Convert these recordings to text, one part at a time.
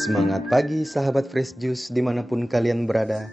Semangat pagi sahabat Fresh Juice di mana pun kalian berada.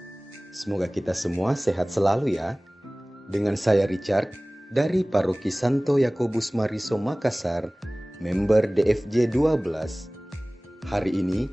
Semoga kita semua sehat selalu ya. Dengan saya Richard dari Paroki Santo Yakobus Mariso Makassar, member DFJ 12. Hari ini,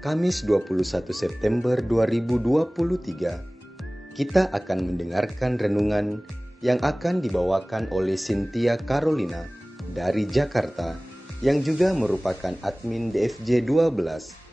Kamis 21 September 2023, kita akan mendengarkan renungan yang akan dibawakan oleh Cynthia Carolina dari Jakarta yang juga merupakan admin DFJ 12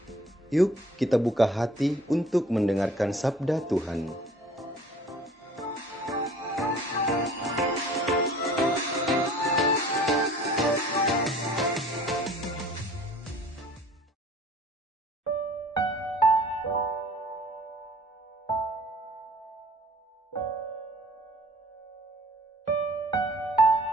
Yuk kita buka hati untuk mendengarkan sabda Tuhan.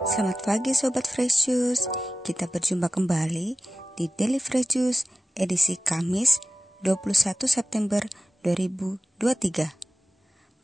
Selamat pagi Sobat Fresh Juice. Kita berjumpa kembali di Daily Fresh Juice edisi Kamis 21 September 2023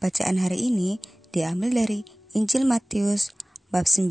Bacaan hari ini diambil dari Injil Matius bab 9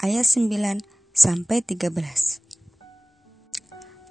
ayat 9 sampai 13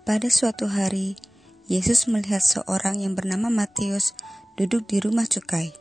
Pada suatu hari Yesus melihat seorang yang bernama Matius duduk di rumah cukai.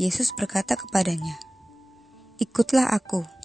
Yesus berkata kepadanya, Ikutlah aku.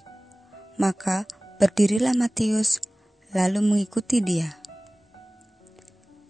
Maka berdirilah Matius, lalu mengikuti dia.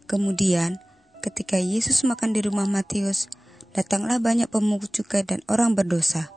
Kemudian, ketika Yesus makan di rumah Matius, datanglah banyak pemungut cukai dan orang berdosa,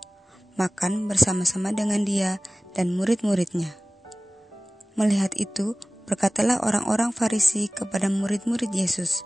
makan bersama-sama dengan dia dan murid-muridnya. Melihat itu, berkatalah orang-orang Farisi kepada murid-murid Yesus,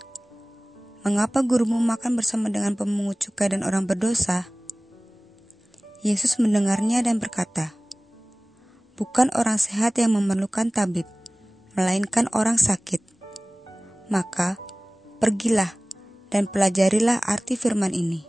"Mengapa gurumu makan bersama dengan pemungut cukai dan orang berdosa?" Yesus mendengarnya dan berkata, bukan orang sehat yang memerlukan tabib, melainkan orang sakit. Maka, pergilah dan pelajarilah arti firman ini.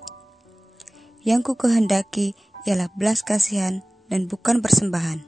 Yang ku kehendaki ialah belas kasihan dan bukan persembahan.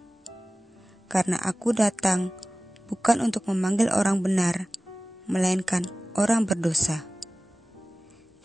Karena aku datang bukan untuk memanggil orang benar, melainkan orang berdosa.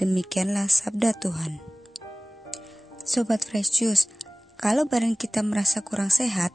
Demikianlah sabda Tuhan. Sobat Fresh Juice, kalau badan kita merasa kurang sehat,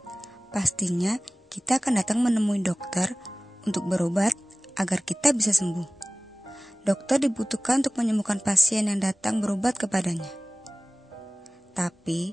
pastinya kita akan datang menemui dokter untuk berobat agar kita bisa sembuh. Dokter dibutuhkan untuk menyembuhkan pasien yang datang berobat kepadanya. Tapi,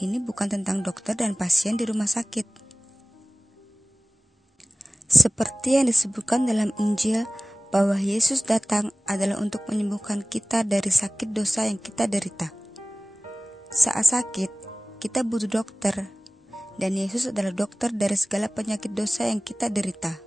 ini bukan tentang dokter dan pasien di rumah sakit. Seperti yang disebutkan dalam Injil bahwa Yesus datang adalah untuk menyembuhkan kita dari sakit dosa yang kita derita. Saat sakit, kita butuh dokter dan Yesus adalah dokter dari segala penyakit dosa yang kita derita.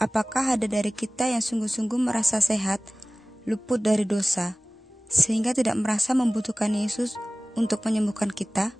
Apakah ada dari kita yang sungguh-sungguh merasa sehat, luput dari dosa, sehingga tidak merasa membutuhkan Yesus untuk menyembuhkan kita?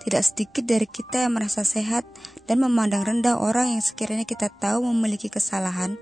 Tidak sedikit dari kita yang merasa sehat dan memandang rendah orang yang sekiranya kita tahu memiliki kesalahan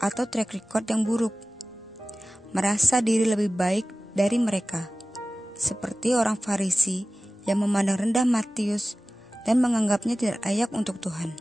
atau track record yang buruk. Merasa diri lebih baik dari mereka, seperti orang Farisi yang memandang rendah Matius dan menganggapnya tidak layak untuk Tuhan.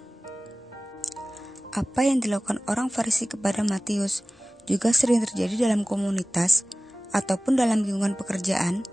Apa yang dilakukan orang Farisi kepada Matius juga sering terjadi dalam komunitas ataupun dalam lingkungan pekerjaan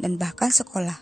dan bahkan sekolah.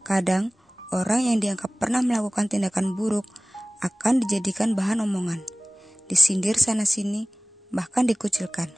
Kadang, orang yang dianggap pernah melakukan tindakan buruk akan dijadikan bahan omongan, disindir sana-sini, bahkan dikucilkan.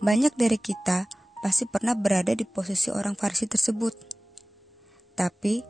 Banyak dari kita pasti pernah berada di posisi orang Farisi tersebut. Tapi,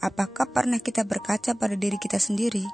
apakah pernah kita berkaca pada diri kita sendiri?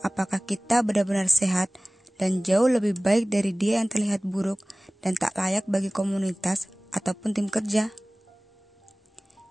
Apakah kita benar-benar sehat dan jauh lebih baik dari dia yang terlihat buruk dan tak layak bagi komunitas ataupun tim kerja?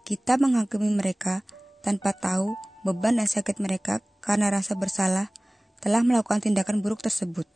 Kita menghakimi mereka tanpa tahu beban dan sakit mereka karena rasa bersalah telah melakukan tindakan buruk tersebut.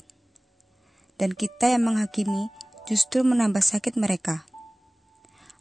Dan kita yang menghakimi justru menambah sakit mereka.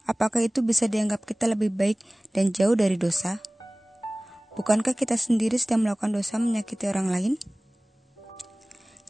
Apakah itu bisa dianggap kita lebih baik dan jauh dari dosa? Bukankah kita sendiri sedang melakukan dosa menyakiti orang lain?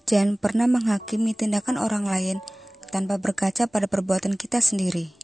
Jangan pernah menghakimi tindakan orang lain tanpa berkaca pada perbuatan kita sendiri.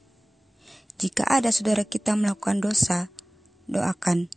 Jika ada saudara kita melakukan dosa, doakan.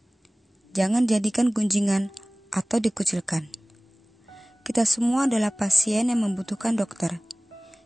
Jangan jadikan gunjingan atau dikucilkan. Kita semua adalah pasien yang membutuhkan dokter.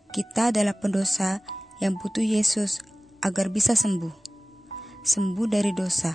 Kita adalah pendosa yang butuh Yesus agar bisa sembuh. sembuh dari dosa.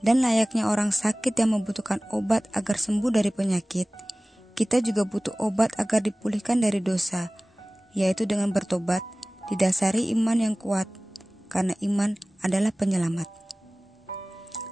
Dan layaknya orang sakit yang membutuhkan obat agar sembuh dari penyakit, kita juga butuh obat agar dipulihkan dari dosa, yaitu dengan bertobat didasari iman yang kuat, karena iman adalah penyelamat.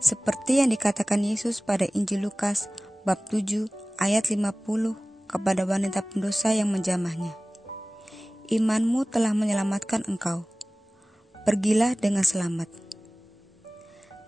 Seperti yang dikatakan Yesus pada Injil Lukas bab 7 ayat 50 kepada wanita pendosa yang menjamahnya. Imanmu telah menyelamatkan engkau. Pergilah dengan selamat.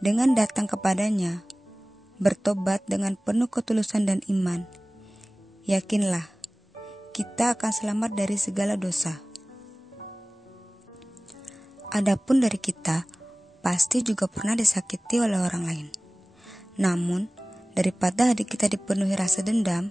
Dengan datang kepadanya, bertobat dengan penuh ketulusan dan iman. Yakinlah, kita akan selamat dari segala dosa. Adapun dari kita, pasti juga pernah disakiti oleh orang lain. Namun, daripada hati kita dipenuhi rasa dendam,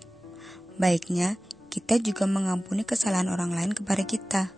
baiknya kita juga mengampuni kesalahan orang lain kepada kita.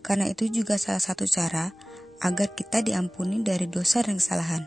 Karena itu juga salah satu cara agar kita diampuni dari dosa dan kesalahan.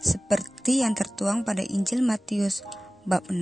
Seperti yang tertuang pada Injil Matius bab 6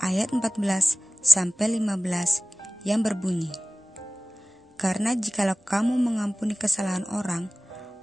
ayat 14 sampai 15 yang berbunyi Karena jikalau kamu mengampuni kesalahan orang,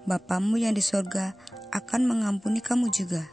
Bapamu yang di sorga akan mengampuni kamu juga.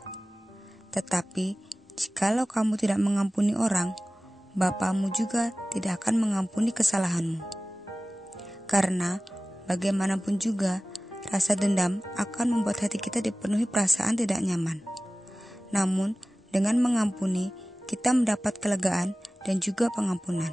Tetapi, jikalau kamu tidak mengampuni orang, Bapamu juga tidak akan mengampuni kesalahanmu. Karena, bagaimanapun juga, rasa dendam akan membuat hati kita dipenuhi perasaan tidak nyaman. Namun, dengan mengampuni, kita mendapat kelegaan dan juga pengampunan.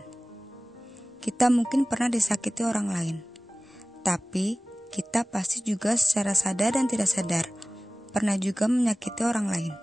Kita mungkin pernah disakiti orang lain, tapi kita pasti juga secara sadar dan tidak sadar pernah juga menyakiti orang lain.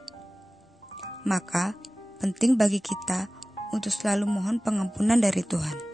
Maka, penting bagi kita untuk selalu mohon pengampunan dari Tuhan.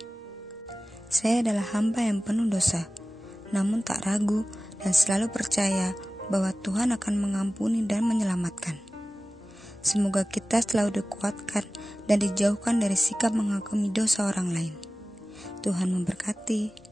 Saya adalah hamba yang penuh dosa, namun tak ragu dan selalu percaya bahwa Tuhan akan mengampuni dan menyelamatkan. Semoga kita selalu dikuatkan dan dijauhkan dari sikap mengagumi dosa orang lain. Tuhan memberkati.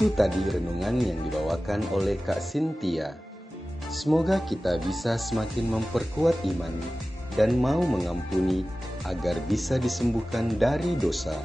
Itu tadi renungan yang dibawakan oleh Kak Sintia. Semoga kita bisa semakin memperkuat iman dan mau mengampuni agar bisa disembuhkan dari dosa.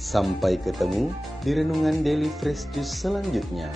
Sampai ketemu di renungan Daily Fresh Juice selanjutnya.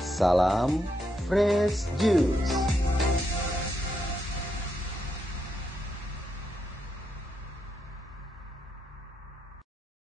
Salam Fresh Juice.